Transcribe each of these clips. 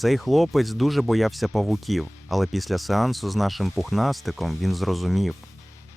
Цей хлопець дуже боявся павуків, але після сеансу з нашим пухнастиком він зрозумів,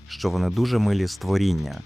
що вони дуже милі створіння.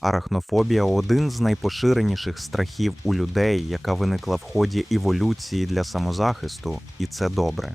Арахнофобія один з найпоширеніших страхів у людей, яка виникла в ході еволюції для самозахисту, і це добре.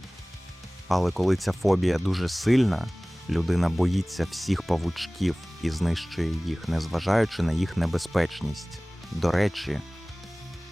Але коли ця фобія дуже сильна, людина боїться всіх павучків і знищує їх, незважаючи на їх небезпечність. До речі,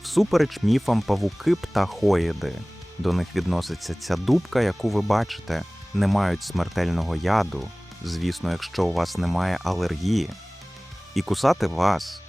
всупереч міфам павуки птахоїди. До них відноситься ця дубка, яку ви бачите, не мають смертельного яду, звісно, якщо у вас немає алергії. І кусати вас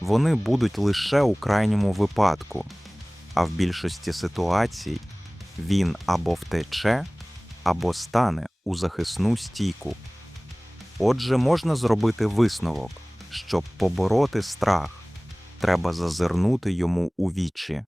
вони будуть лише у крайньому випадку, а в більшості ситуацій він або втече, або стане у захисну стійку. Отже, можна зробити висновок, щоб побороти страх, треба зазирнути йому у вічі.